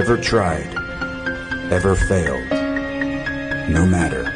Ever tried? Ever failed? No matter.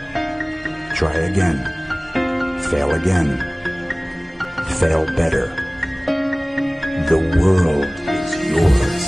Try again. Fail again. Fail better. The world is yours.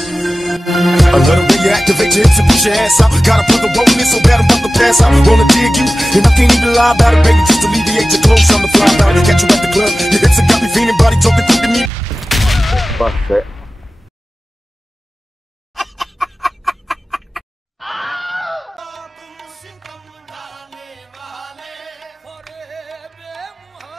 I little reactivation to your hips and push your ass out. Gotta put the roll in it so bad I'm about to pass out. Wanna dig you, and I can't even lie about it, baby. Just alleviate your clothes, I'm the fly out. Catch you at the club, your hips have got me feeling, body talking quick to me. Bust it.